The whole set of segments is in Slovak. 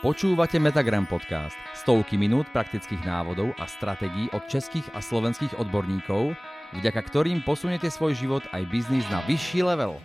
Počúvate Metagram podcast. Stovky minút praktických návodov a stratégií od českých a slovenských odborníkov, vďaka ktorým posuniete svoj život aj biznis na vyšší level.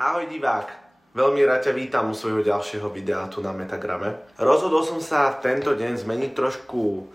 Ahoj divák, veľmi rád ťa vítam u svojho ďalšieho videa tu na Metagrame. Rozhodol som sa tento deň zmeniť trošku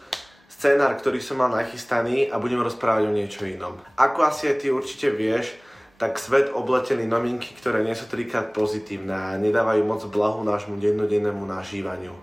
scénar, ktorý som mal nachystaný a budem rozprávať o niečo inom. Ako asi aj ty určite vieš, tak svet obleteli novinky, ktoré nie sú trikrát pozitívne a nedávajú moc blahu nášmu dennodennému nažívaniu.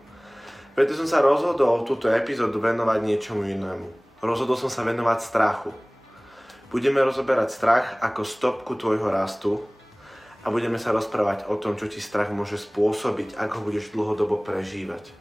Preto som sa rozhodol túto epizódu venovať niečomu inému. Rozhodol som sa venovať strachu. Budeme rozoberať strach ako stopku tvojho rastu a budeme sa rozprávať o tom, čo ti strach môže spôsobiť, ako budeš dlhodobo prežívať.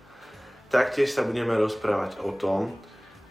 Taktiež sa budeme rozprávať o tom,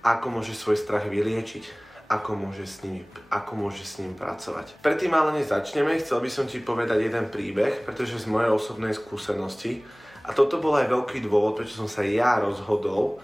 ako môžeš svoj strach vyliečiť, ako môže s ním, ako môže s ním pracovať. Predtým ale než začneme, chcel by som ti povedať jeden príbeh, pretože z mojej osobnej skúsenosti a toto bol aj veľký dôvod, prečo som sa ja rozhodol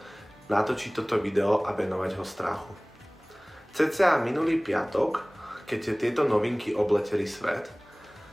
natočiť toto video a venovať ho strachu. CCA minulý piatok, keď tieto novinky obleteli svet,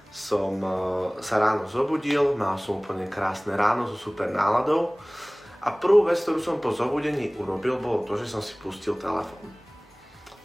som uh, sa ráno zobudil, mal som úplne krásne ráno so super náladou a prvú vec, ktorú som po zobudení urobil, bolo to, že som si pustil telefón.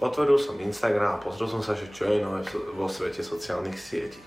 Otvoril som Instagram a pozrel som sa, že čo je nové vo svete sociálnych sietí.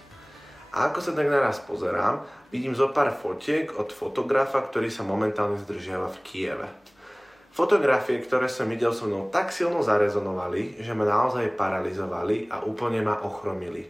A ako sa tak naraz pozerám, vidím zo pár fotiek od fotografa, ktorý sa momentálne zdržiava v Kieve. Fotografie, ktoré som videl so mnou tak silno zarezonovali, že ma naozaj paralizovali a úplne ma ochromili.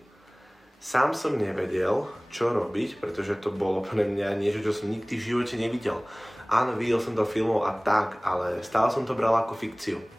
Sám som nevedel, čo robiť, pretože to bolo pre mňa niečo, čo som nikdy v živote nevidel. Áno, videl som to filmov a tak, ale stále som to bral ako fikciu.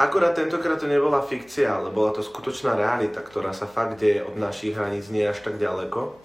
Akurát tentokrát to nebola fikcia, ale bola to skutočná realita, ktorá sa fakt deje od našich hraníc nie až tak ďaleko.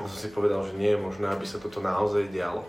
A som si povedal, že nie je možné, aby sa toto naozaj dialo.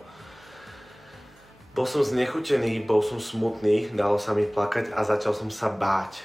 Bol som znechutený, bol som smutný, dalo sa mi plakať a začal som sa báť.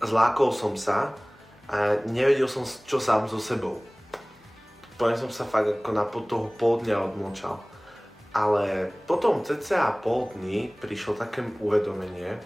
Zlákol som sa a nevedel som, čo sám so sebou. Poviem som sa fakt ako na toho pol dňa odmlčal. Ale potom cca pol dní prišlo také uvedomenie,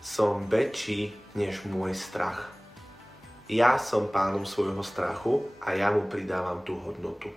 som väčší než môj strach. Ja som pánom svojho strachu a ja mu pridávam tú hodnotu.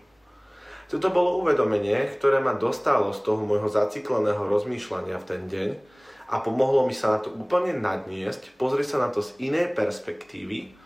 Toto bolo uvedomenie, ktoré ma dostalo z toho môjho zacikleného rozmýšľania v ten deň a pomohlo mi sa na to úplne nadniesť, pozrieť sa na to z inej perspektívy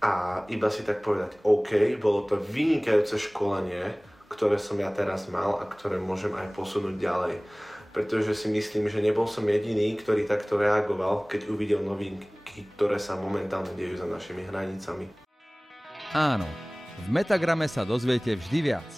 a iba si tak povedať, OK, bolo to vynikajúce školenie, ktoré som ja teraz mal a ktoré môžem aj posunúť ďalej pretože si myslím, že nebol som jediný, ktorý takto reagoval, keď uvidel novinky, ktoré sa momentálne dejú za našimi hranicami. Áno, v Metagrame sa dozviete vždy viac.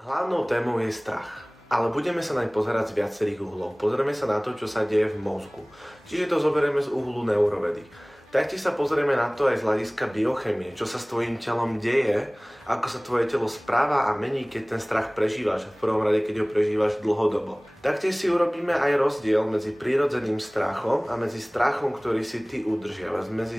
Hlavnou témou je strach, ale budeme sa naň pozerať z viacerých uhlov. Pozrieme sa na to, čo sa deje v mozgu. Čiže to zoberieme z uhlu neurovedy. Taktiež sa pozrieme na to aj z hľadiska biochemie, čo sa s tvojim telom deje, ako sa tvoje telo správa a mení, keď ten strach prežívaš, v prvom rade, keď ho prežívaš dlhodobo. Taktiež si urobíme aj rozdiel medzi prírodzeným strachom a medzi strachom, ktorý si ty udržiavaš, medzi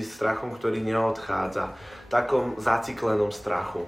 strachom, ktorý neodchádza, takom zaciklenom strachu.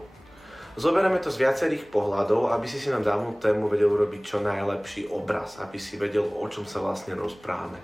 Zoberieme to z viacerých pohľadov, aby si si na danú tému vedel urobiť čo najlepší obraz, aby si vedel, o čom sa vlastne rozprávame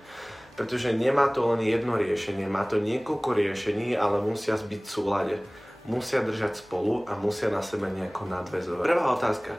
pretože nemá to len jedno riešenie, má to niekoľko riešení, ale musia byť v súlade. Musia držať spolu a musia na sebe nejako nadvezovať. Prvá otázka.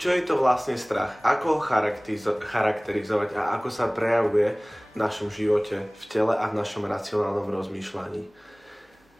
Čo je to vlastne strach? Ako ho charakterizovať a ako sa prejavuje v našom živote, v tele a v našom racionálnom rozmýšľaní?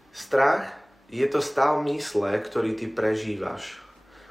Strach je to stav mysle, ktorý ty prežívaš.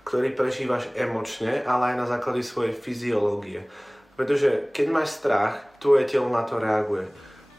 Ktorý prežívaš emočne, ale aj na základe svojej fyziológie. Pretože keď máš strach, tvoje telo na to reaguje.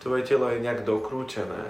Tvoje telo je nejak dokrútené,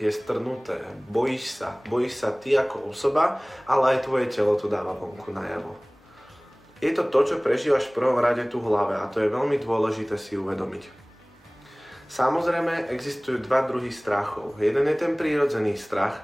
je strnuté, bojíš sa. Bojíš sa ty ako osoba, ale aj tvoje telo to dáva vonku najavo. Je to to, čo prežívaš v prvom rade tu v hlave a to je veľmi dôležité si uvedomiť. Samozrejme, existujú dva druhy strachov. Jeden je ten prírodzený strach,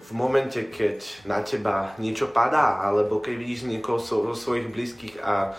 v momente, keď na teba niečo padá, alebo keď vidíš niekoho zo svojich blízkych a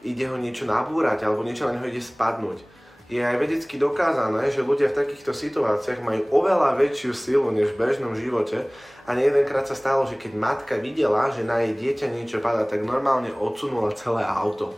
ide ho niečo nabúrať alebo niečo na neho ide spadnúť. Je aj vedecky dokázané, že ľudia v takýchto situáciách majú oveľa väčšiu silu než v bežnom živote a nejedenkrát sa stalo, že keď matka videla, že na jej dieťa niečo padá, tak normálne odsunula celé auto.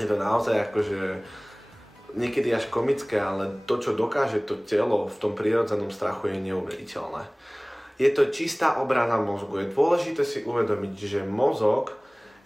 Je to naozaj akože niekedy až komické, ale to, čo dokáže to telo v tom prírodzenom strachu je neuveriteľné. Je to čistá obrana mozgu. Je dôležité si uvedomiť, že mozog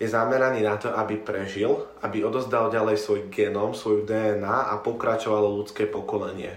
je zameraný na to, aby prežil, aby odozdal ďalej svoj genom, svoju DNA a pokračovalo ľudské pokolenie.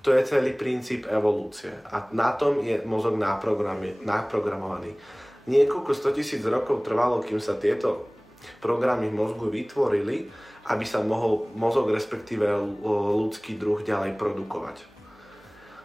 To je celý princíp evolúcie a na tom je mozog naprogramovaný. Niekoľko 100 tisíc rokov trvalo, kým sa tieto programy v mozgu vytvorili, aby sa mohol mozog, respektíve ľudský druh ďalej produkovať.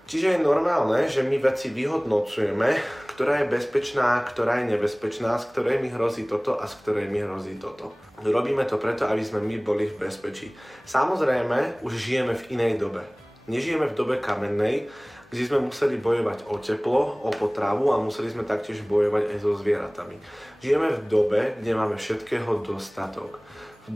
Čiže je normálne, že my veci vyhodnocujeme, ktorá je bezpečná, ktorá je nebezpečná, z ktorej mi hrozí toto a z ktorej mi hrozí toto. Robíme to preto, aby sme my boli v bezpečí. Samozrejme, už žijeme v inej dobe. Nežijeme v dobe kamennej, kde sme museli bojovať o teplo, o potravu a museli sme taktiež bojovať aj so zvieratami. Žijeme v dobe, kde máme všetkého dostatok. V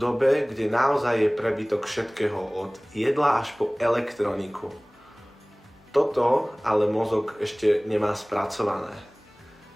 dobe, kde naozaj je prebytok všetkého od jedla až po elektroniku. Toto ale mozog ešte nemá spracované.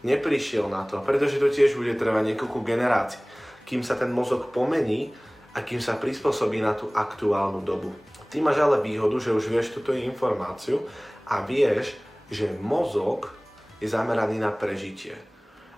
Neprišiel na to, pretože to tiež bude trvať niekoľko generácií, kým sa ten mozog pomení a kým sa prispôsobí na tú aktuálnu dobu. Ty máš ale výhodu, že už vieš túto informáciu a vieš, že mozog je zameraný na prežitie.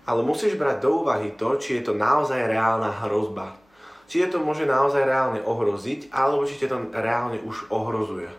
Ale musíš brať do úvahy to, či je to naozaj reálna hrozba. Či je to môže naozaj reálne ohroziť, alebo či to reálne už ohrozuje.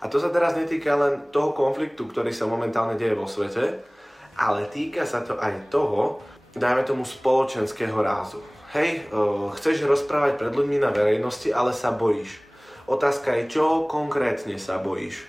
A to sa teraz netýka len toho konfliktu, ktorý sa momentálne deje vo svete, ale týka sa to aj toho, dajme tomu spoločenského rázu. Hej, uh, chceš rozprávať pred ľuďmi na verejnosti, ale sa bojíš. Otázka je, čo konkrétne sa bojíš.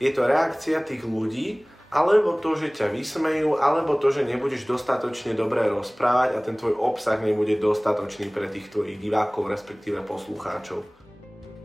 Je to reakcia tých ľudí, alebo to, že ťa vysmejú, alebo to, že nebudeš dostatočne dobre rozprávať a ten tvoj obsah nebude dostatočný pre tých tvojich divákov, respektíve poslucháčov.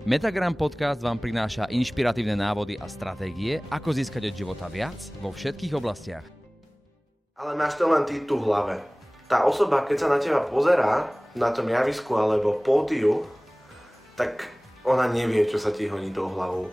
Metagram podcast vám prináša inšpiratívne návody a stratégie, ako získať od života viac vo všetkých oblastiach. Ale máš to len ty tu v hlave. Tá osoba, keď sa na teba pozerá, na tom javisku alebo pódiu, tak ona nevie, čo sa ti honí tou hlavou.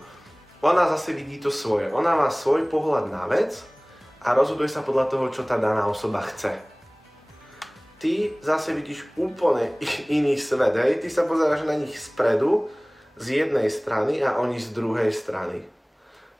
Ona zase vidí to svoje. Ona má svoj pohľad na vec a rozhoduje sa podľa toho, čo tá daná osoba chce. Ty zase vidíš úplne iný svet, hej? Ty sa pozeráš na nich spredu, z jednej strany a oni z druhej strany.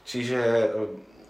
Čiže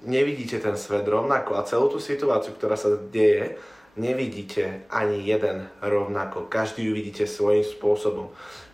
nevidíte ten svet rovnako a celú tú situáciu, ktorá sa deje, nevidíte ani jeden rovnako. Každý ju vidíte svojím spôsobom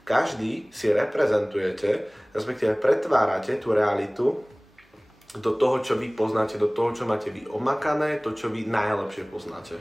každý si reprezentujete, respektíve pretvárate tú realitu do toho, čo vy poznáte, do toho, čo máte vy omakané, to, čo vy najlepšie poznáte.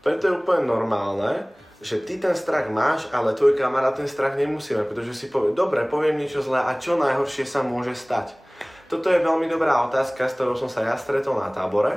Preto je úplne normálne, že ty ten strach máš, ale tvoj kamarát ten strach nemusí mať, pretože si povie, dobre, poviem niečo zlé a čo najhoršie sa môže stať. Toto je veľmi dobrá otázka, s ktorou som sa ja stretol na tábore,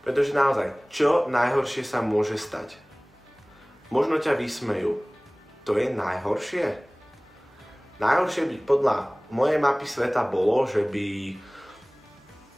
pretože naozaj, čo najhoršie sa môže stať? Možno ťa vysmejú, to je najhoršie. Najhoršie by podľa mojej mapy sveta bolo, že by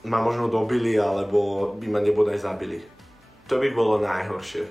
ma možno dobili alebo by ma nebodaj zabili. To by bolo najhoršie.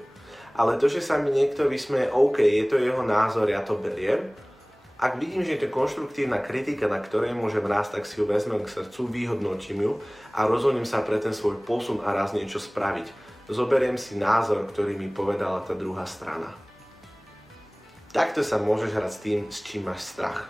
Ale to, že sa mi niekto vysmeje, OK, je to jeho názor, ja to beriem. Ak vidím, že je to konštruktívna kritika, na ktorej môžem rásť, tak si ju vezmem k srdcu, vyhodnotím ju a rozhodnem sa pre ten svoj posun a raz niečo spraviť. Zoberiem si názor, ktorý mi povedala tá druhá strana. Takto sa môžeš hrať s tým, s čím máš strach.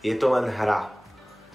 Je to len hra.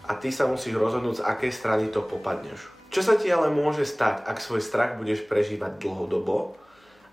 A ty sa musíš rozhodnúť, z akej strany to popadneš. Čo sa ti ale môže stať, ak svoj strach budeš prežívať dlhodobo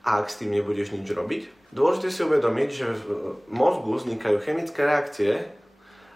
a ak s tým nebudeš nič robiť? Dôležité si uvedomiť, že v mozgu vznikajú chemické reakcie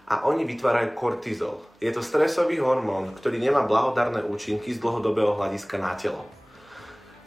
a oni vytvárajú kortizol. Je to stresový hormón, ktorý nemá blahodarné účinky z dlhodobého hľadiska na telo.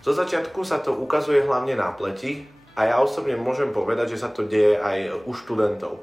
Zo začiatku sa to ukazuje hlavne na pleti, a ja osobne môžem povedať, že sa to deje aj u študentov.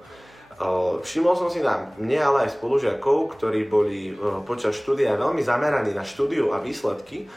Všimol som si na mne, ale aj spolužiakov, ktorí boli počas štúdia veľmi zameraní na štúdiu a výsledky.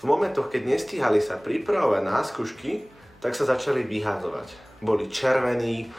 V momentoch, keď nestíhali sa pripravovať na skúšky, tak sa začali vyhadzovať. Boli červení,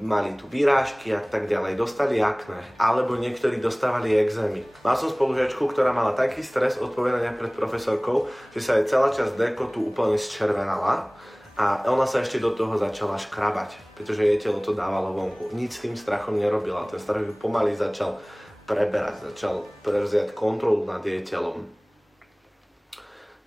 mali tu výrážky a tak ďalej, dostali akné, alebo niektorí dostávali exémy. Mal som spolužiačku, ktorá mala taký stres odpovedania pred profesorkou, že sa jej celá časť dekotu úplne zčervenala a ona sa ešte do toho začala škrabať, pretože jej telo to dávalo vonku. Nic s tým strachom nerobila. Ten strach ju pomaly začal preberať, začal prevziať kontrolu nad jej telom.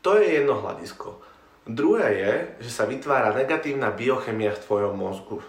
To je jedno hľadisko. Druhé je, že sa vytvára negatívna biochemia v tvojom mozgu.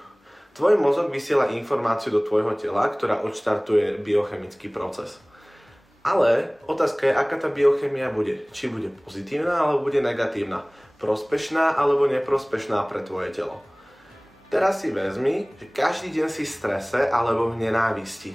Tvoj mozog vysiela informáciu do tvojho tela, ktorá odštartuje biochemický proces. Ale otázka je, aká tá biochemia bude. Či bude pozitívna alebo bude negatívna prospešná alebo neprospešná pre tvoje telo. Teraz si vezmi, že každý deň si v strese alebo v nenávisti.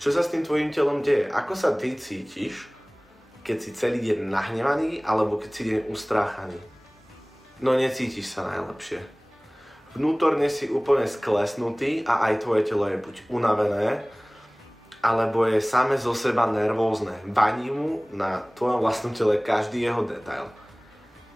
Čo sa s tým tvojim telom deje? Ako sa ty cítiš, keď si celý deň nahnevaný alebo keď si deň ustráchaný? No necítiš sa najlepšie. Vnútorne si úplne sklesnutý a aj tvoje telo je buď unavené, alebo je same zo seba nervózne. Vaní mu na tvojom vlastnom tele každý jeho detail.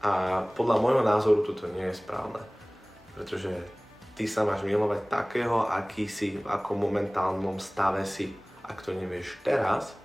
A podľa môjho názoru toto nie je správne. Pretože ty sa máš milovať takého, aký si, v akom momentálnom stave si. Ak to nevieš teraz,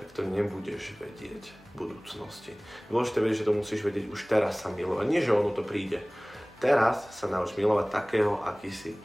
tak to nebudeš vedieť v budúcnosti. Dôležité vedieť, že to musíš vedieť už teraz sa milovať. Nie, že ono to príde. Teraz sa nauč milovať takého, aký si.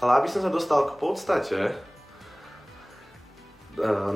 Ale aby som sa dostal k podstate e,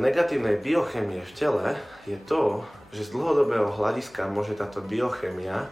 negatívnej biochemie v tele, je to, že z dlhodobého hľadiska môže táto biochemia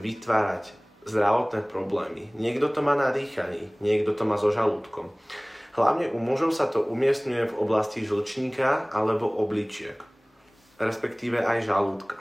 vytvárať zdravotné problémy. Niekto to má na dýchaní, niekto to má so žalúdkom. Hlavne u mužov sa to umiestňuje v oblasti žlčníka alebo obličiek, respektíve aj žalúdka.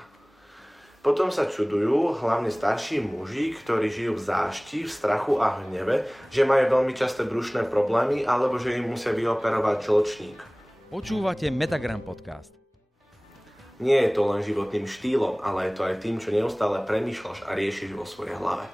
Potom sa čudujú hlavne starší muži, ktorí žijú v zášti, v strachu a hneve, že majú veľmi časté brušné problémy alebo že im musia vyoperovať žlčník. Počúvate Metagram podcast. Nie je to len životným štýlom, ale je to aj tým, čo neustále premýšľaš a riešiš vo svojej hlave.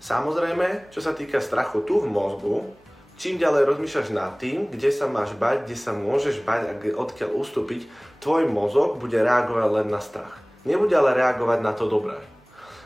Samozrejme, čo sa týka strachu tu v mozgu, čím ďalej rozmýšľaš nad tým, kde sa máš bať, kde sa môžeš bať a odkiaľ ustúpiť, tvoj mozog bude reagovať len na strach. Nebude ale reagovať na to dobré.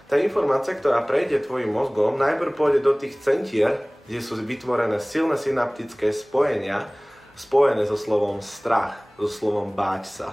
Tá informácia, ktorá prejde tvojim mozgom, najprv pôjde do tých centier, kde sú vytvorené silné synaptické spojenia, spojené so slovom strach, so slovom báť sa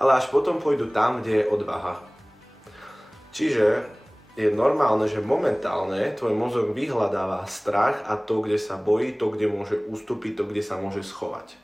ale až potom pôjdu tam, kde je odvaha. Čiže je normálne, že momentálne tvoj mozog vyhľadáva strach a to, kde sa bojí, to, kde môže ustúpiť, to, kde sa môže schovať.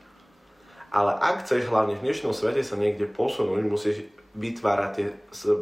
Ale ak chceš hlavne v dnešnom svete sa niekde posunúť, musíš vytvárať tie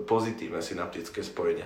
pozitívne synaptické spojenia.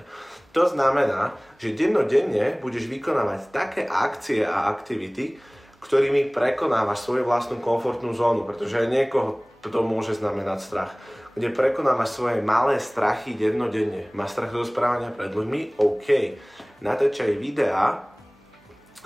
To znamená, že dennodenne budeš vykonávať také akcie a aktivity, ktorými prekonávaš svoju vlastnú komfortnú zónu, pretože niekoho to môže znamenať strach. Kde prekonávaš svoje malé strachy dennodenne. Máš strach zo správania pred ľuďmi? OK. Natáčaj videá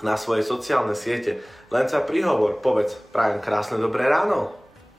na svoje sociálne siete. Len sa prihovor, povedz, prajem krásne dobré ráno.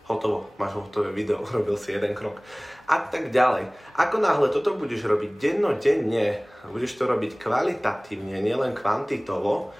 Hotovo, máš hotové video, urobil si jeden krok. A tak ďalej. Ako náhle toto budeš robiť dennodenne, budeš to robiť kvalitatívne, nielen kvantitovo,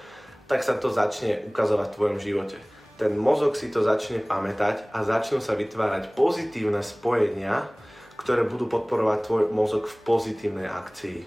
tak sa to začne ukazovať v tvojom živote ten mozog si to začne pamätať a začnú sa vytvárať pozitívne spojenia, ktoré budú podporovať tvoj mozog v pozitívnej akcii.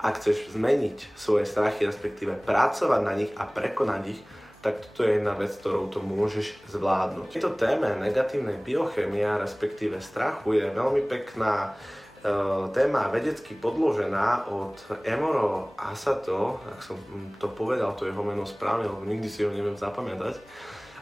Ak chceš zmeniť svoje strachy, respektíve pracovať na nich a prekonať ich, tak toto je jedna vec, ktorou to môžeš zvládnuť. V tejto téme negatívnej biochemia, respektíve strachu, je veľmi pekná e, téma vedecky podložená od Emoro Asato, ak som to povedal, to jeho meno správne, lebo nikdy si ho neviem zapamätať,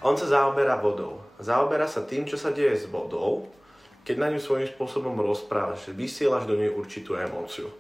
on sa zaoberá vodou. Zaoberá sa tým, čo sa deje s vodou, keď na ňu svojím spôsobom rozprávaš, vysielaš do nej určitú emóciu.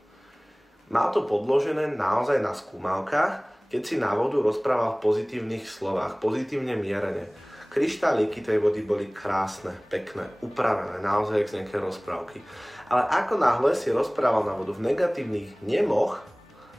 Má to podložené naozaj na skúmavkách, keď si na vodu rozprával v pozitívnych slovách, pozitívne mierene. Kryštálíky tej vody boli krásne, pekné, upravené, naozaj z nejaké rozprávky. Ale ako náhle si rozprával na vodu v negatívnych nemoch,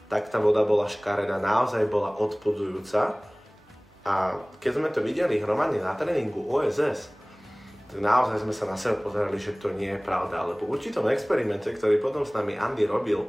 tak tá voda bola škaredá, naozaj bola odpudzujúca a keď sme to videli hromadne na tréningu OSS, tak naozaj sme sa na seba pozerali, že to nie je pravda. Ale po určitom experimente, ktorý potom s nami Andy robil,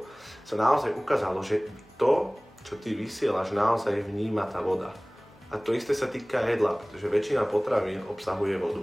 sa naozaj ukázalo, že to, čo ty vysielaš, naozaj vníma tá voda. A to isté sa týka jedla, pretože väčšina potravín obsahuje vodu.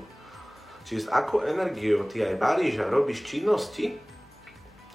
Čiže s akou energiou ty aj varíš a robíš činnosti,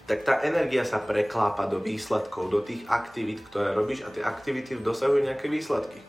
tak tá energia sa preklápa do výsledkov, do tých aktivít, ktoré robíš a tie aktivity dosahujú nejaké výsledky.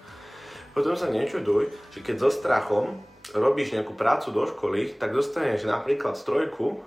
Potom sa nečuduj, že keď so strachom robíš nejakú prácu do školy, tak dostaneš napríklad trojku,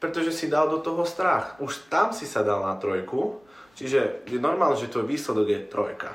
pretože si dal do toho strach. Už tam si sa dal na trojku, čiže je normálne, že tvoj výsledok je trojka.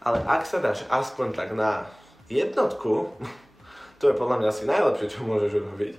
Ale ak sa dáš aspoň tak na jednotku, to je podľa mňa asi najlepšie, čo môžeš urobiť,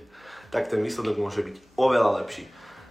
tak ten výsledok môže byť oveľa lepší.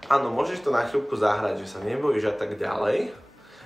Áno, môžeš to na chvíľku zahrať, že sa nebojíš a tak ďalej,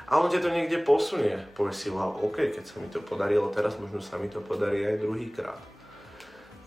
a on ťa to niekde posunie. Povieš si, wow, OK, keď sa mi to podarilo teraz, možno sa mi to podarí aj druhýkrát.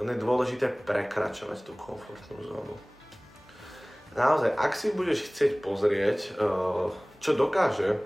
Len je dôležité prekračovať tú komfortnú zónu. Naozaj, ak si budeš chcieť pozrieť, eh, čo dokáže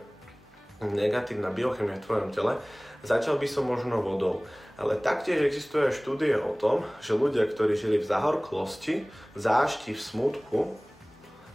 negatívna biochemia v tvojom tele, začal by som možno vodou. Ale taktiež existuje štúdie o tom, že ľudia, ktorí žili v zahorklosti, zášti, v smutku,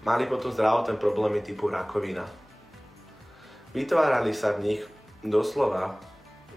mali potom zdravotné problémy typu rakovina. Vytvárali sa v nich doslova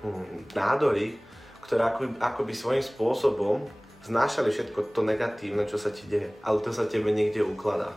hm, nádory, ktoré akoby, akoby svojím spôsobom znášali všetko to negatívne, čo sa ti deje, ale to sa tebe niekde ukladá.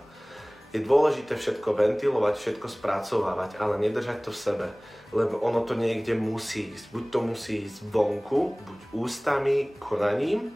Je dôležité všetko ventilovať, všetko spracovávať, ale nedržať to v sebe, lebo ono to niekde musí ísť. Buď to musí ísť vonku, buď ústami, konaním,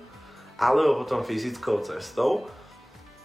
alebo potom fyzickou cestou.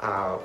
A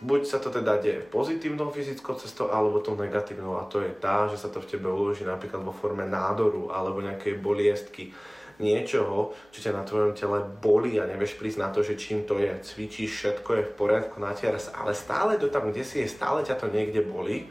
buď sa to teda deje pozitívnou fyzickou cestou, alebo tou negatívnou. A to je tá, že sa to v tebe uloží napríklad vo forme nádoru, alebo nejakej boliestky, niečoho, čo ťa na tvojom tele bolí a nevieš prísť na to, že čím to je. Cvičíš, všetko je v poriadku, natiera sa, ale stále to tam, kde si je, stále ťa to niekde bolí.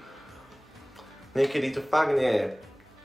Niekedy to fakt nie je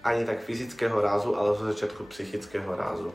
ani tak fyzického rázu, ale zo začiatku psychického rázu.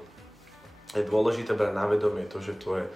Je dôležité brať na vedomie to, že tvoje,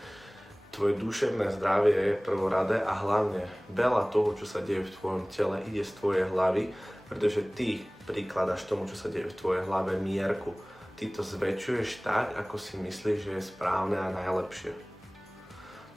tvoje duševné zdravie je prvoradé a hlavne veľa toho, čo sa deje v tvojom tele, ide z tvojej hlavy, pretože ty prikladaš tomu, čo sa deje v tvojej hlave mierku ty to zväčšuješ tak, ako si myslíš, že je správne a najlepšie.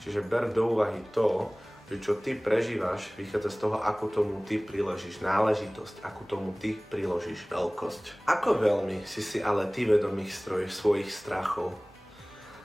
Čiže ber do úvahy to, že čo ty prežívaš, vychádza z toho, ako tomu ty priložíš náležitosť, ako tomu ty priložíš veľkosť. Ako veľmi si si ale ty vedomých stroj svojich strachov?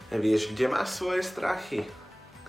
Vieš, kde máš svoje strachy?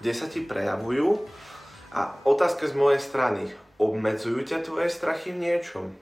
Kde sa ti prejavujú? A otázka z mojej strany, obmedzujú ťa tvoje strachy v niečom?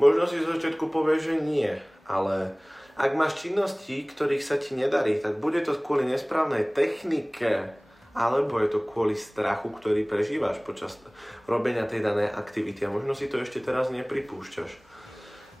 Možno si z začiatku povieš, že nie, ale ak máš činnosti, ktorých sa ti nedarí, tak bude to kvôli nesprávnej technike, alebo je to kvôli strachu, ktorý prežívaš počas robenia tej danej aktivity. A možno si to ešte teraz nepripúšťaš.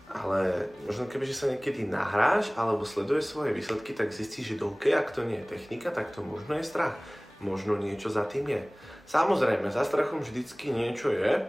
Ale možno keby sa niekedy nahráš alebo sleduješ svoje výsledky, tak zistíš, že OK, ak to nie je technika, tak to možno je strach. Možno niečo za tým je. Samozrejme, za strachom vždycky niečo je,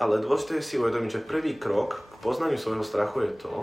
ale dôležité je si uvedomiť, že prvý krok k poznaniu svojho strachu je to,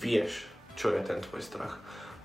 vieš, čo je ten tvoj strach.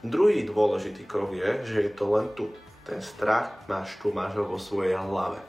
Druhý dôležitý krok je, že je to len tu. Ten strach máš tu, máš ho vo svojej hlave.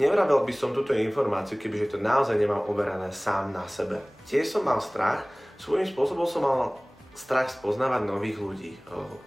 Nevravel by som túto informáciu, kebyže to naozaj nemám overané sám na sebe. Tiež som mal strach, svojím spôsobom som mal strach spoznávať nových ľudí.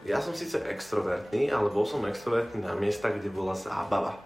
Ja som síce extrovertný, ale bol som extrovertný na miestach, kde bola zábava.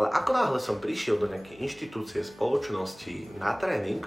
Ale ako náhle som prišiel do nejakej inštitúcie, spoločnosti na tréning,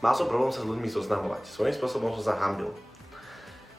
Mal som problém sa s ľuďmi zoznamovať. Svojím spôsobom som sa hambil.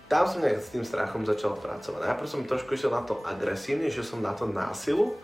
Tam som nejak s tým strachom začal pracovať. Najprv som trošku išiel na to agresívne, že som na to násilu,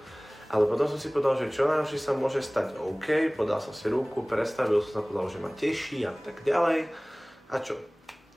ale potom som si povedal, že čo najhoršie sa môže stať OK, podal som si ruku, predstavil som sa, povedal, že ma teší a tak ďalej. A čo?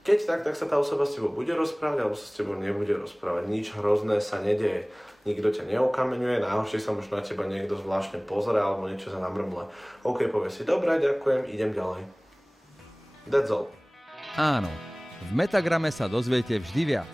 Keď tak, tak sa tá osoba s tebou bude rozprávať, alebo sa s tebou nebude rozprávať. Nič hrozné sa nedeje. Nikto ťa neokameňuje, najhoršie sa možno na teba niekto zvláštne pozrie alebo niečo sa namrmle. OK, povie si, dobre, ďakujem, idem ďalej. That's all. Áno, v Metagrame sa dozviete vždy viac.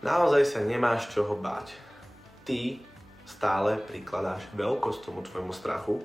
Naozaj sa nemáš čoho báť. Ty stále prikladáš veľkosť tomu tvojmu strachu,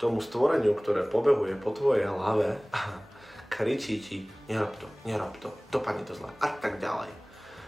tomu stvoreniu, ktoré pobehuje po tvojej hlave kričí ti, nerob to, nerob to, dopadni to zle a tak ďalej.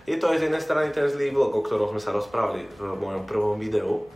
Je to aj z jednej strany ten zlý vlog, o ktorom sme sa rozprávali v mojom prvom videu,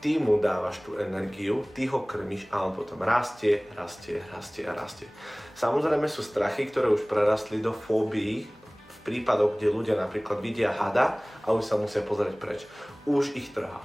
ty mu dávaš tú energiu, ty ho krmiš a on potom rastie, rastie, rastie a rastie. Samozrejme sú strachy, ktoré už prerastli do fóbií, v prípadoch, kde ľudia napríklad vidia hada a už sa musia pozrieť preč. Už ich trhá.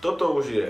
Toto už je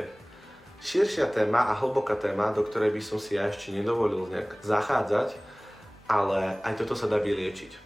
širšia téma a hlboká téma, do ktorej by som si ja ešte nedovolil nejak zachádzať, ale aj toto sa dá vyliečiť.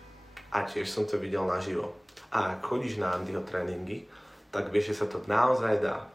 A tiež som to videl naživo. A ak chodíš na Andyho tréningy, tak vieš, že sa to naozaj dá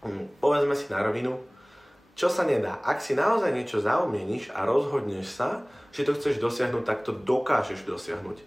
Hm, povedzme si na rovinu, čo sa nedá. Ak si naozaj niečo zaumieníš a rozhodneš sa, že to chceš dosiahnuť, tak to dokážeš dosiahnuť.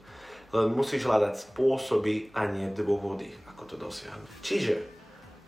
Len musíš hľadať spôsoby a nie dôvody, ako to dosiahnuť. Čiže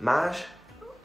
máš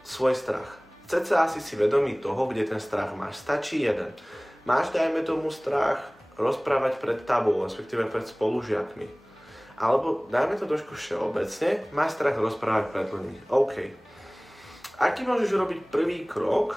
svoj strach. Cca asi si vedomý toho, kde ten strach máš. Stačí jeden. Máš, dajme tomu, strach rozprávať pred tabou, respektíve pred spolužiakmi. Alebo dajme to trošku všeobecne, máš strach rozprávať pred ľuďmi. OK, Aký môžeš robiť prvý krok,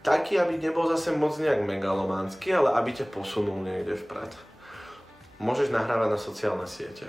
taký, aby nebol zase moc nejak megalománsky, ale aby ťa posunul niekde vpred. Môžeš nahrávať na sociálne siete.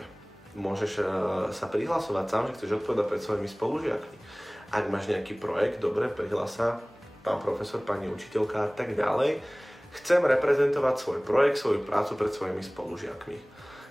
Môžeš uh, sa prihlasovať sám, že chceš odpovedať pred svojimi spolužiakmi. Ak máš nejaký projekt, dobre, prihlás pán profesor, pani učiteľka a tak ďalej. Chcem reprezentovať svoj projekt, svoju prácu pred svojimi spolužiakmi.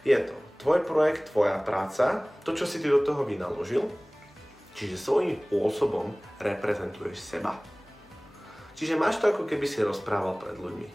Je to tvoj projekt, tvoja práca, to, čo si ty do toho vynaložil, čiže svojím spôsobom reprezentuješ seba. Čiže máš to ako keby si rozprával pred ľuďmi.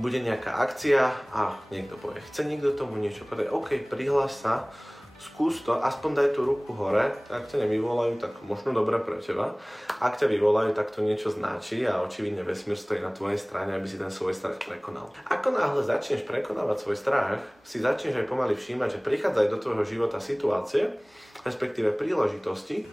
Bude nejaká akcia a niekto povie, chce niekto tomu niečo povedať, OK, prihlás sa, skús to, aspoň daj tú ruku hore, ak ťa nevyvolajú, tak možno dobre pre teba. Ak ťa vyvolajú, tak to niečo značí a očividne vesmír stojí na tvojej strane, aby si ten svoj strach prekonal. Ako náhle začneš prekonávať svoj strach, si začneš aj pomaly všímať, že prichádzajú do tvojho života situácie, respektíve príležitosti,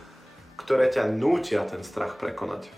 ktoré ťa nútia ten strach prekonať.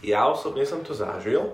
Ja osobne som to zažil.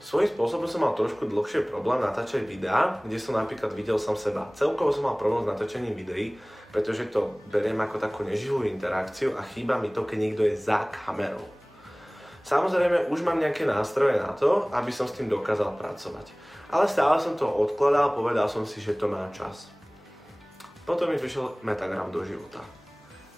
Svojím spôsobom som mal trošku dlhšie problém natáčať videá, kde som napríklad videl som seba. Celkovo som mal problém s natáčaním videí, pretože to beriem ako takú neživú interakciu a chýba mi to, keď niekto je za kamerou. Samozrejme, už mám nejaké nástroje na to, aby som s tým dokázal pracovať. Ale stále som to odkladal, povedal som si, že to má čas. Potom mi prišiel metagram do života.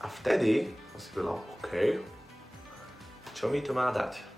A vtedy som si povedal, OK, čo mi to má dať?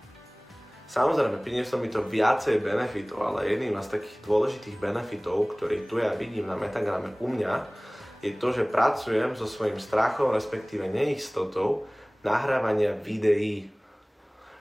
Samozrejme, prinieslo mi to viacej benefitov, ale jedným z takých dôležitých benefitov, ktorý tu ja vidím na metagrame u mňa, je to, že pracujem so svojím strachom, respektíve neistotou nahrávania videí.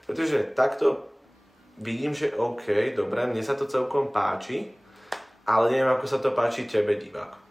Pretože takto vidím, že OK, dobre, mne sa to celkom páči, ale neviem, ako sa to páči tebe, divák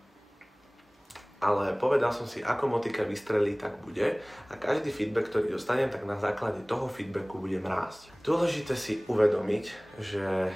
ale povedal som si, ako motika vystrelí, tak bude a každý feedback, ktorý dostanem, tak na základe toho feedbacku budem rásť. Dôležité si uvedomiť, že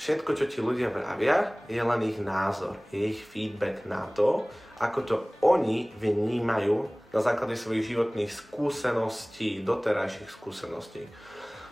všetko, čo ti ľudia vravia, je len ich názor, je ich feedback na to, ako to oni vnímajú na základe svojich životných skúseností, doterajších skúseností.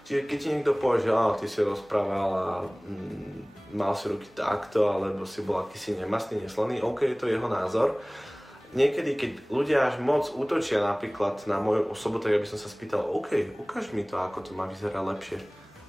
Čiže keď ti niekto povie, že ty si rozprával a mm, mal si ruky takto, alebo si bol akýsi nemastný, neslaný, OK, je to jeho názor, niekedy, keď ľudia až moc útočia napríklad na moju osobu, tak ja by som sa spýtal, OK, ukáž mi to, ako to má vyzerať lepšie.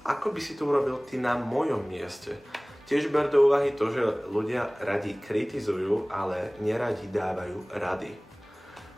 Ako by si to urobil ty na mojom mieste? Tiež ber do úvahy to, že ľudia radi kritizujú, ale neradi dávajú rady.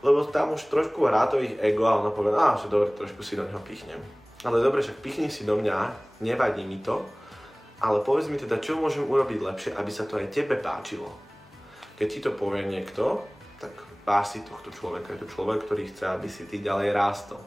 Lebo tam už trošku hrá ich ego a ono povie, á, že dobre, trošku si do neho pichnem. Ale dobre, však pichni si do mňa, nevadí mi to, ale povedz mi teda, čo môžem urobiť lepšie, aby sa to aj tebe páčilo. Keď ti to povie niekto, tak váš si tohto človeka. Je to človek, ktorý chce, aby si ty ďalej rástol.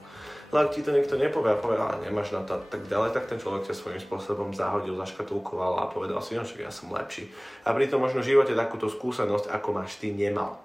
Ale ak ti to niekto nepovie a povie, ale nemáš na to tak ďalej, tak ten človek ťa svojím spôsobom zahodil, zaškatulkoval a povedal si, no ja som lepší. A pritom možno v živote takúto skúsenosť, ako máš ty, nemal.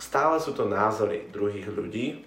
Stále sú to názory druhých ľudí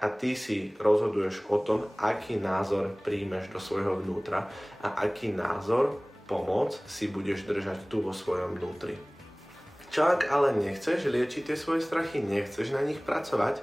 a ty si rozhoduješ o tom, aký názor príjmeš do svojho vnútra a aký názor, pomoc si budeš držať tu vo svojom vnútri. Čo ak ale nechceš liečiť tie svoje strachy, nechceš na nich pracovať,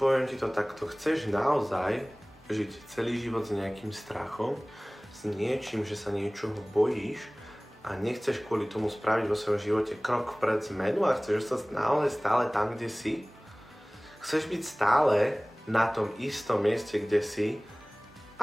poviem ti to takto, chceš naozaj žiť celý život s nejakým strachom, s niečím, že sa niečoho bojíš a nechceš kvôli tomu spraviť vo svojom živote krok vpred zmenu a chceš sa naozaj stále tam, kde si, chceš byť stále na tom istom mieste, kde si,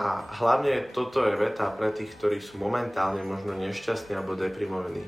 a hlavne toto je veta pre tých, ktorí sú momentálne možno nešťastní alebo deprimovaní.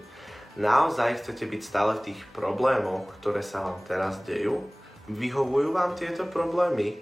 Naozaj chcete byť stále v tých problémoch, ktoré sa vám teraz dejú? Vyhovujú vám tieto problémy?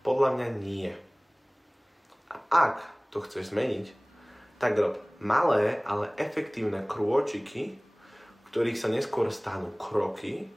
Podľa mňa nie. A ak to chceš zmeniť, tak rob malé, ale efektívne krôčiky, v ktorých sa neskôr stanú kroky,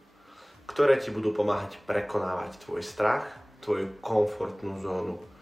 ktoré ti budú pomáhať prekonávať tvoj strach, tvoju komfortnú zónu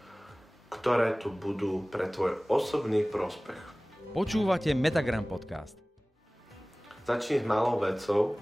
ktoré tu budú pre tvoj osobný prospech. Počúvate Metagram podcast. Začni s malou vecou,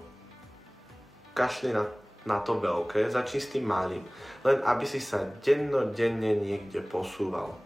kašli na, na to veľké, začni s tým malým. Len aby si sa dennodenne niekde posúval.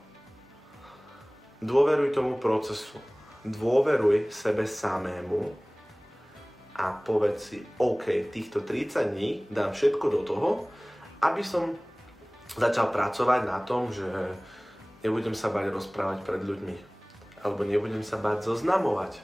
Dôveruj tomu procesu. Dôveruj sebe samému a povedz si, OK, týchto 30 dní dám všetko do toho, aby som začal pracovať na tom, že nebudem sa bať rozprávať pred ľuďmi. Alebo nebudem sa bať zoznamovať.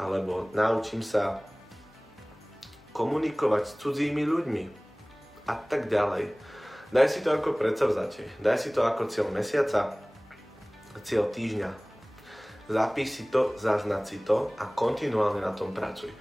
Alebo naučím sa komunikovať s cudzími ľuďmi. A tak ďalej. Daj si to ako predsavzatie. Daj si to ako cieľ mesiaca, cieľ týždňa. Zapíš si to, zaznať si to a kontinuálne na tom pracuj.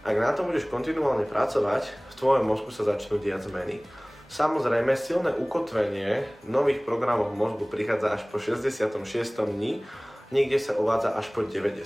Ak na tom budeš kontinuálne pracovať, v tvojom mozgu sa začnú diať zmeny. Samozrejme, silné ukotvenie nových programov mozgu prichádza až po 66. dní, niekde sa uvádza až po 90.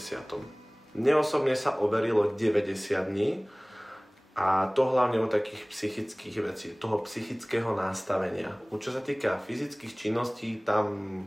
Mne osobne sa overilo 90 dní a to hlavne u takých psychických vecí, toho psychického nastavenia. U čo sa týka fyzických činností, tam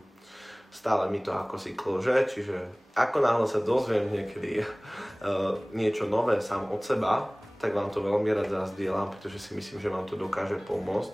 stále mi to ako si klože, čiže ako náhle sa dozviem niekedy uh, niečo nové sám od seba, tak vám to veľmi rád zazdielam, pretože si myslím, že vám to dokáže pomôcť.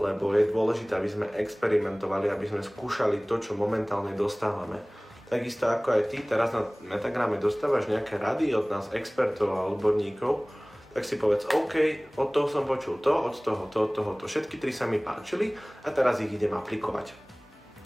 Lebo je dôležité, aby sme experimentovali, aby sme skúšali to, čo momentálne dostávame. Takisto ako aj ty teraz na Metagrame dostávaš nejaké rady od nás, expertov a odborníkov, tak si povedz, OK, od toho som počul to, od toho, to, od toho, to. Všetky tri sa mi páčili a teraz ich idem aplikovať.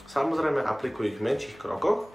Samozrejme, aplikuj ich v menších krokoch,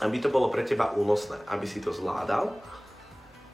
aby to bolo pre teba únosné, aby si to zvládal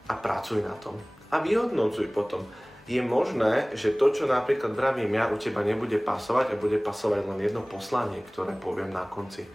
a pracuj na tom. A vyhodnocuj potom. Je možné, že to, čo napríklad vravím ja, u teba nebude pasovať a bude pasovať len jedno poslanie, ktoré poviem na konci.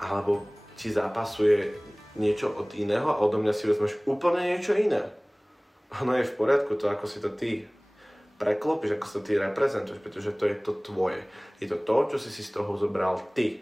Alebo ti zapasuje niečo od iného a odo mňa si vezmeš úplne niečo iné. Ono je v poriadku to, ako si to ty preklopíš, ako sa ty reprezentuješ, pretože to je to tvoje. Je to to, čo si si z toho zobral ty.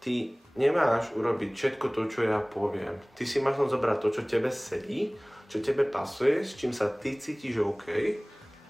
Ty nemáš urobiť všetko to, čo ja poviem. Ty si máš len zobrať to, čo tebe sedí, čo tebe pasuje, s čím sa ty cítiš OK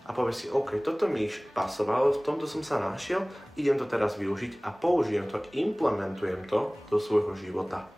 a povieš si, OK, toto mi pasovalo, v tomto som sa našiel, idem to teraz využiť a použijem to, implementujem to do svojho života.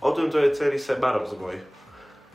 O tom to je celý seba rozvoj.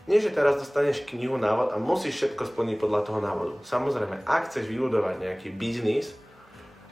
Nie, že teraz dostaneš knihu, návod a musíš všetko splniť podľa toho návodu. Samozrejme, ak chceš vybudovať nejaký biznis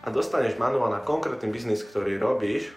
a dostaneš manuál na konkrétny biznis, ktorý robíš,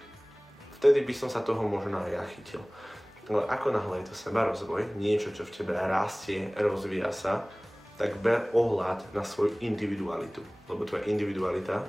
vtedy by som sa toho možno aj ja chytil. Ale ako náhle je to seba rozvoj, niečo, čo v tebe rastie, rozvíja sa, tak ber ohľad na svoju individualitu. Lebo tvoja individualita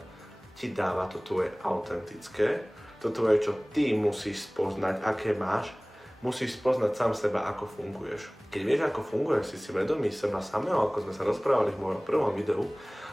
ti dáva to tvoje autentické, to tvoje, čo ty musíš spoznať, aké máš, musíš spoznať sám seba, ako funguješ. Keď vieš, ako funguješ, si si vedomý seba samého, ako sme sa rozprávali v mojom prvom videu,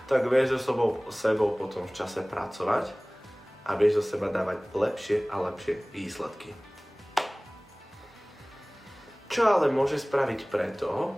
tak vieš so sebou, sebou potom v čase pracovať a vieš zo seba dávať lepšie a lepšie výsledky. Čo ale môže spraviť preto,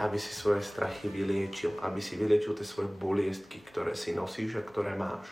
aby si svoje strachy vyliečil, aby si vyliečil tie svoje boliestky, ktoré si nosíš a ktoré máš.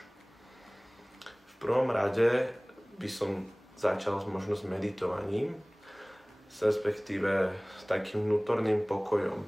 V prvom rade by som začal možno s meditovaním, respektíve s takým vnútorným pokojom.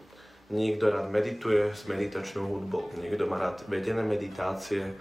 Niekto rád medituje s meditačnou hudbou, niekto má rád vedené meditácie,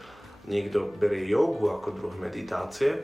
niekto berie jogu ako druh meditácie.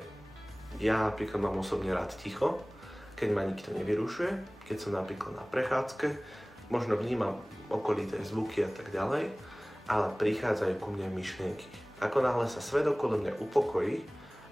Ja napríklad mám osobne rád ticho, keď ma nikto nevyrušuje, keď som napríklad na prechádzke, možno vnímam okolité zvuky a tak ďalej, ale prichádzajú ku mne myšlienky. Ako náhle sa svet okolo mňa upokojí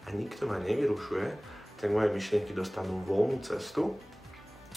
a nikto ma nevyrušuje, tak moje myšlienky dostanú voľnú cestu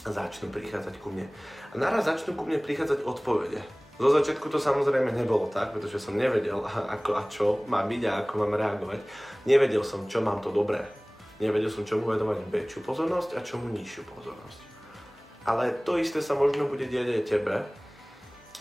a začnú prichádzať ku mne. A naraz začnú ku mne prichádzať odpovede. Zo začiatku to samozrejme nebolo tak, pretože som nevedel, ako a čo má byť a ako mám reagovať. Nevedel som, čo mám to dobré. Nevedel som, čomu venovať väčšiu pozornosť a čomu nižšiu pozornosť. Ale to isté sa možno bude diať aj tebe.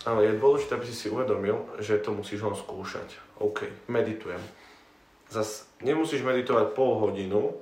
Ale je dôležité, aby si si uvedomil, že to musíš len skúšať. OK, meditujem. Zas nemusíš meditovať pol hodinu,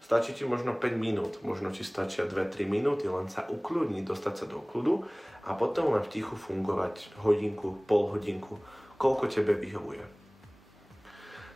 stačí ti možno 5 minút, možno ti stačia 2-3 minúty, len sa ukľudniť, dostať sa do kľudu a potom len v tichu fungovať hodinku, pol hodinku, koľko tebe vyhovuje.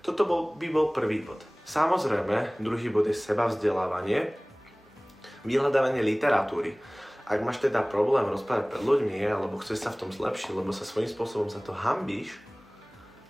Toto bol, by bol prvý bod. Samozrejme, druhý bod je seba vzdelávanie, vyhľadávanie literatúry. Ak máš teda problém rozprávať pred ľuďmi, alebo chceš sa v tom zlepšiť, lebo sa svojím spôsobom za to hambíš,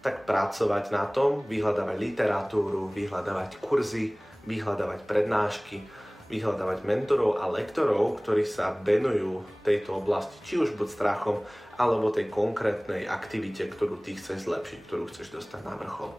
tak pracovať na tom, vyhľadávať literatúru, vyhľadávať kurzy, vyhľadávať prednášky, vyhľadávať mentorov a lektorov, ktorí sa venujú tejto oblasti, či už buď strachom, alebo tej konkrétnej aktivite, ktorú ty chceš zlepšiť, ktorú chceš dostať na vrchol.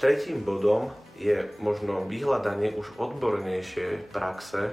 Tretím bodom je možno vyhľadanie už odbornejšie praxe,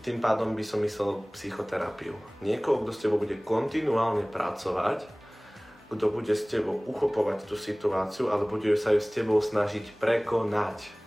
tým pádom by som myslel psychoterapiu. Niekoho, kto s tebou bude kontinuálne pracovať, kto bude s tebou uchopovať tú situáciu, ale bude sa ju s tebou snažiť prekonať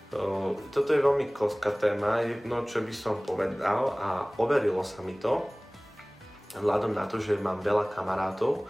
toto je veľmi koská téma, jedno čo by som povedal a overilo sa mi to, vzhľadom na to, že mám veľa kamarátov,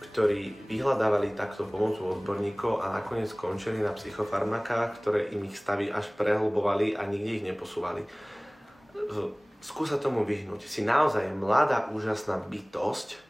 ktorí vyhľadávali takto pomocou odborníkov a nakoniec skončili na psychofarmakách, ktoré im ich stavy až prehlbovali a nikde ich neposúvali. skúsa tomu vyhnúť. Si naozaj mladá, úžasná bytosť,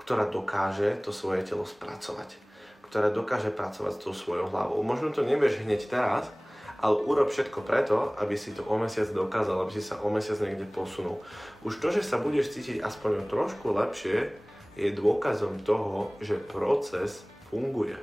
ktorá dokáže to svoje telo spracovať. Ktorá dokáže pracovať s tou svojou hlavou. Možno to nevieš hneď teraz, ale urob všetko preto, aby si to o mesiac dokázal, aby si sa o mesiac niekde posunul. Už to, že sa budeš cítiť aspoň trošku lepšie, je dôkazom toho, že proces funguje.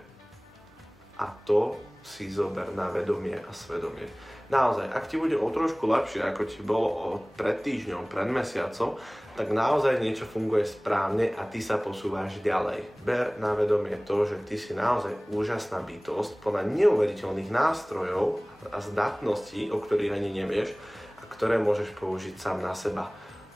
A to si zober na vedomie a svedomie. Naozaj, ak ti bude o trošku lepšie, ako ti bolo pred týždňom, pred mesiacom, tak naozaj niečo funguje správne a ty sa posúvaš ďalej. Ber na vedomie to, že ty si naozaj úžasná bytosť plná neuveriteľných nástrojov a zdatností, o ktorých ani nevieš a ktoré môžeš použiť sám na seba.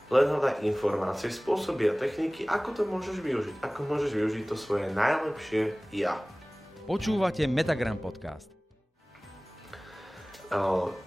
Len hľadaj informácie, spôsoby a techniky, ako to môžeš využiť, ako môžeš využiť to svoje najlepšie ja. Počúvate Metagram podcast.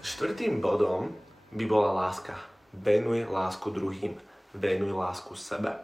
Štvrtým bodom by bola láska. Venuj lásku druhým. Venuj lásku sebe.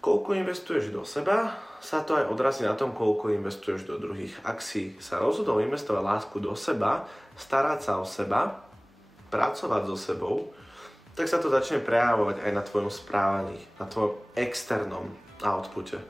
Koľko investuješ do seba, sa to aj odrazí na tom, koľko investuješ do druhých. Ak si sa rozhodol investovať lásku do seba, starať sa o seba, pracovať so sebou, tak sa to začne prejavovať aj na tvojom správaní, na tvojom externom outpute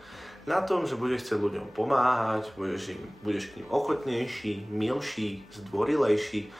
na tom, že budeš chcieť ľuďom pomáhať, budeš, im, budeš k ním ochotnejší, milší, zdvorilejší,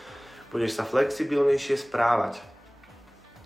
budeš sa flexibilnejšie správať.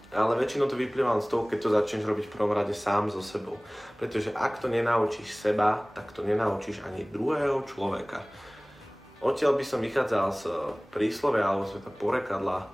Ale väčšinou to vyplýva z toho, keď to začneš robiť v prvom rade sám so sebou. Pretože ak to nenaučíš seba, tak to nenaučíš ani druhého človeka. Odtiaľ by som vychádzal z príslovia alebo sveta porekadla eh,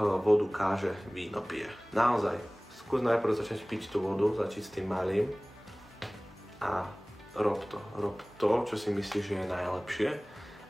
vodu káže, víno pije. Naozaj, skús najprv začať piť tú vodu, začať s tým malým, a rob to. Rob to, čo si myslíš, že je najlepšie,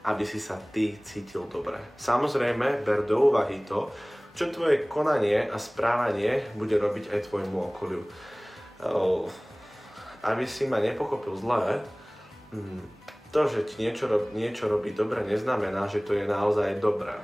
aby si sa ty cítil dobre. Samozrejme, ber do úvahy to, čo tvoje konanie a správanie bude robiť aj tvojmu okoliu. Aby si ma nepochopil zle, mm, to, že ti niečo, niečo robí dobre, neznamená, že to je naozaj dobré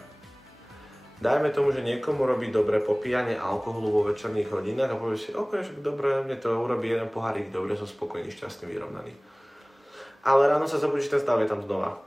dajme tomu, že niekomu robí dobre popíjanie alkoholu vo večerných hodinách a povie si, ok, však dobre, mne to urobí jeden pohárik, dobre, som spokojný, šťastný, vyrovnaný. Ale ráno sa zobudíš, ten stav je tam znova.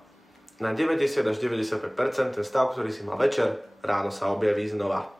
Na 90 až 95% ten stav, ktorý si mal večer, ráno sa objaví znova.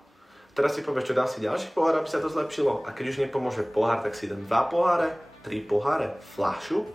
Teraz si povieš, čo dám si ďalší pohár, aby sa to zlepšilo. A keď už nepomôže pohár, tak si dám dva poháre, tri poháre, flašu.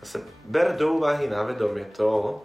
Zase ber do úvahy na vedomie to,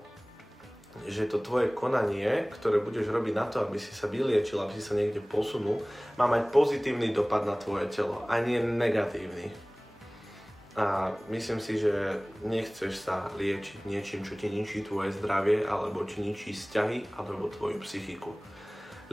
že to tvoje konanie, ktoré budeš robiť na to, aby si sa vyliečil, aby si sa niekde posunul, má mať pozitívny dopad na tvoje telo a nie negatívny. A myslím si, že nechceš sa liečiť niečím, čo ti ničí tvoje zdravie, alebo ti ničí vzťahy, alebo tvoju psychiku.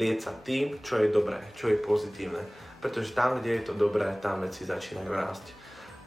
Lieč sa tým, čo je dobré, čo je pozitívne. Pretože tam, kde je to dobré, tam veci začínajú rásť.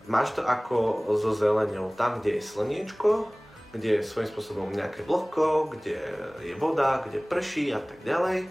Máš to ako so zelenou. Tam, kde je slniečko, kde je svojím spôsobom nejaké vlhko, kde je voda, kde prší a tak ďalej,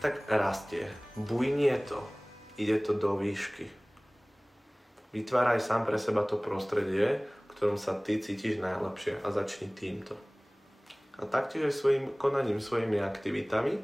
tak rastie. Bujnie to. Ide to do výšky. Vytváraj sám pre seba to prostredie, v ktorom sa ty cítiš najlepšie a začni týmto. A taktiež aj svojim konaním, svojimi aktivitami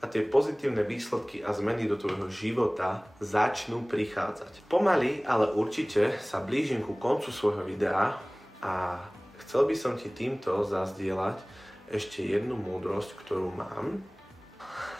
a tie pozitívne výsledky a zmeny do tvojho života začnú prichádzať. Pomaly, ale určite sa blížim ku koncu svojho videa a Chcel by som ti týmto zazdieľať ešte jednu múdrosť, ktorú mám.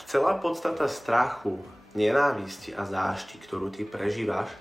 Celá podstata strachu, nenávisti a zášti, ktorú ty prežívaš,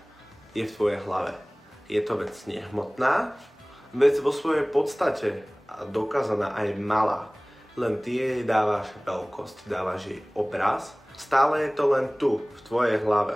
je v tvojej hlave. Je to vec nehmotná, vec vo svojej podstate dokázaná aj malá. Len ty jej dávaš veľkosť, dávaš jej obraz. Stále je to len tu, v tvojej hlave.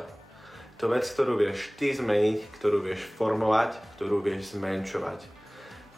To vec, ktorú vieš ty zmeniť, ktorú vieš formovať, ktorú vieš zmenšovať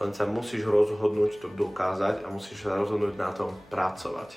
len sa musíš rozhodnúť to dokázať a musíš sa rozhodnúť na tom pracovať.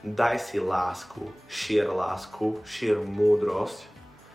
Daj si lásku, šier lásku, šier múdrosť,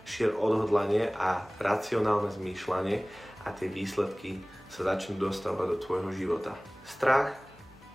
šier odhodlanie a racionálne zmýšľanie a tie výsledky sa začnú dostávať do tvojho života. Strach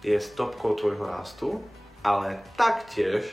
je stopkou tvojho rastu, ale taktiež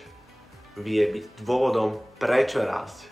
vie byť dôvodom, prečo rásť.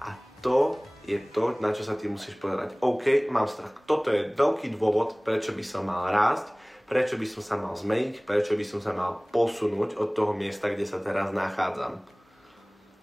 A to je to, na čo sa ty musíš povedať. OK, mám strach. Toto je veľký dôvod, prečo by som mal rásť, prečo by som sa mal zmeniť, prečo by som sa mal posunúť od toho miesta, kde sa teraz nachádzam.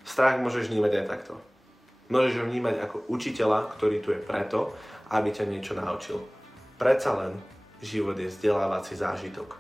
Strach môžeš vnímať aj takto. Môžeš ho vnímať ako učiteľa, ktorý tu je preto, aby ťa niečo naučil. Predsa len život je vzdelávací zážitok.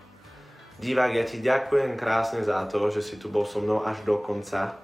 Divák, ja ti ďakujem krásne za to, že si tu bol so mnou až do konca.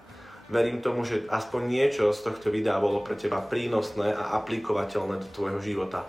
Verím tomu, že aspoň niečo z tohto videa bolo pre teba prínosné a aplikovateľné do tvojho života.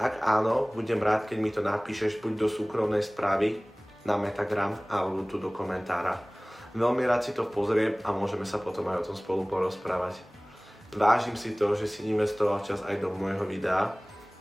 Ak áno, budem rád, keď mi to napíšeš buď do súkromnej správy na Metagram alebo tu do komentára. Veľmi rád si to pozriem a môžeme sa potom aj o tom spolu porozprávať. Vážim si to, že si investoval čas aj do môjho videa.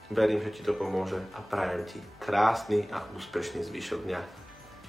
Verím, že ti to pomôže a prajem ti krásny a úspešný zvyšok dňa.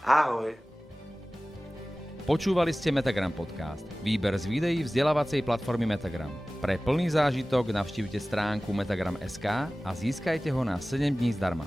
Ahoj! Počúvali ste Metagram Podcast, výber z videí vzdelávacej platformy Metagram. Pre plný zážitok navštívte stránku metagram.sk a získajte ho na 7 dní zdarma.